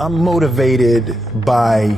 I'm motivated by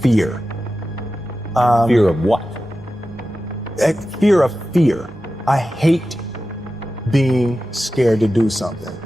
fear. Um, fear of what? Fear of fear. I hate being scared to do something.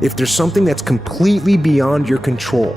If there's something that's completely beyond your control,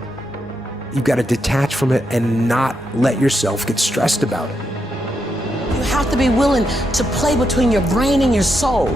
you've got to detach from it and not let yourself get stressed about it. You have to be willing to play between your brain and your soul.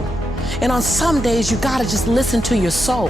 And on some days, you got to just listen to your soul.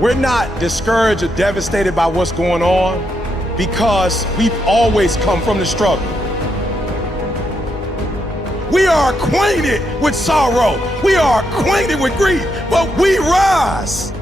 We're not discouraged or devastated by what's going on because we've always come from the struggle. We are acquainted with sorrow. We are acquainted with grief, but we rise.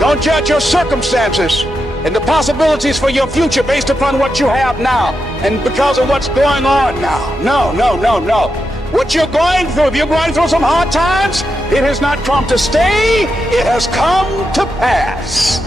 Don't judge your circumstances and the possibilities for your future based upon what you have now and because of what's going on now. No, no, no, no. What you're going through, if you're going through some hard times, it has not come to stay, it has come to pass.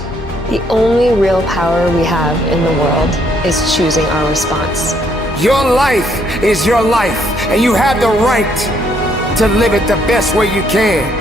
The only real power we have in the world is choosing our response. Your life is your life, and you have the right to live it the best way you can.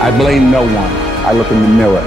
I blame no one. I look in the mirror.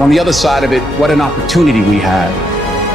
On the other side of it, what an opportunity we have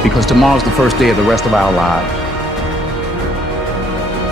because tomorrow's the first day of the rest of our lives.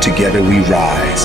Together we rise.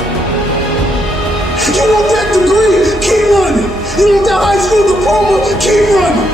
You want that degree? Keep running. You want that high school diploma? Keep running.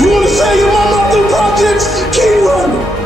You want to say your mom out the projects? Keep running.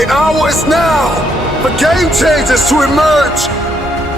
The hour is now for game changers to emerge.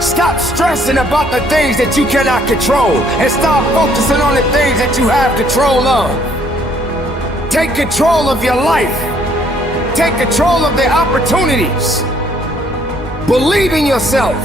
Stop stressing about the things that you cannot control and start focusing on the things that you have control of. Take control of your life. Take control of the opportunities. Believe in yourself.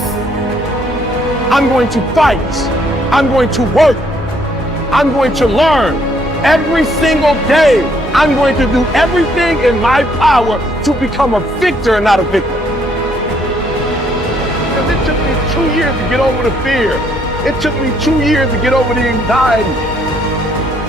I'm going to fight. I'm going to work. I'm going to learn every single day. I'm going to do everything in my power to become a victor and not a victim. Because it took me two years to get over the fear. It took me two years to get over the anxiety.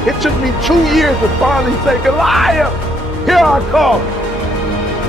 It took me two years to finally say, Goliath, here I come.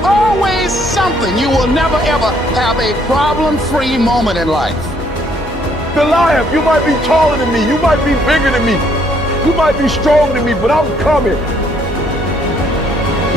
Always something. You will never ever have a problem-free moment in life. Goliath, you might be taller than me. You might be bigger than me. You might be stronger than me, but I'm coming.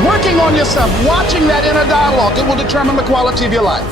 Working on yourself, watching that inner dialogue, it will determine the quality of your life.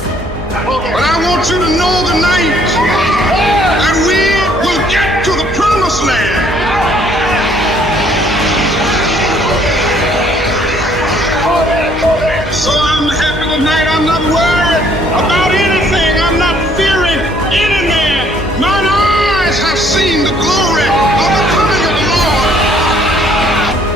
But I want you to know tonight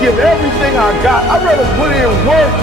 give everything I got. I'd rather put in work,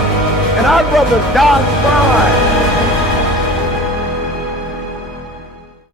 and I'd rather die trying